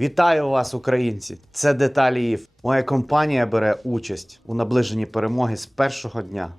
Вітаю вас, українці! Це деталі ІФ. Моя компанія бере участь у наближенні перемоги з першого дня.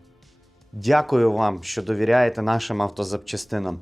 Дякую вам, що довіряєте нашим автозапчастинам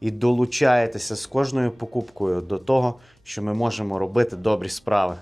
і долучаєтеся з кожною покупкою до того, що ми можемо робити добрі справи.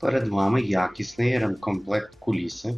Перед вами якісний ремкомплект куліси,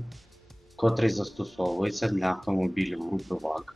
котрий застосовується для автомобілів групи ВАГ,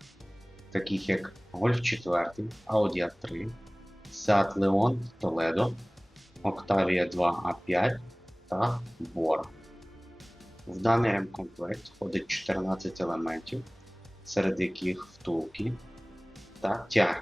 таких як Golf 4, Audi A3, Seat Leon Toledo, Octavia 2 A5 та Bora. В даний ремкомплект входить 14 елементів, серед яких втулки та тяги.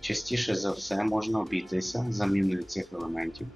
Частіше за все можна обійтися заміною цих елементів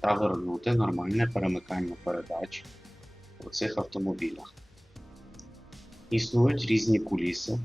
та вернути нормальне перемикання передач у цих автомобілях. Існують різні куліси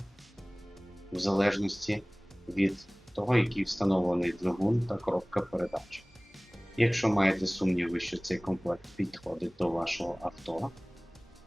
в залежності від того, який встановлений двигун та коробка передач. Якщо маєте сумніви, що цей комплект підходить до вашого авто,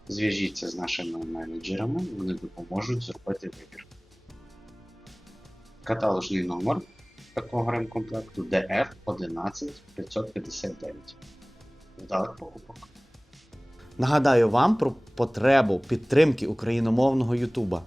зв'яжіться з нашими менеджерами, вони допоможуть зробити вибір. Каталожний номер такого ремкомплекту DF 11559. Вдалих покупок. Нагадаю вам про потребу підтримки україномовного Ютуба.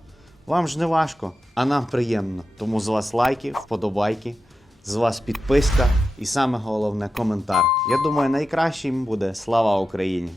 Вам ж не важко, а нам приємно. Тому з вас лайки, вподобайки, з вас підписка і саме головне коментар. Я думаю, найкращим буде слава Україні!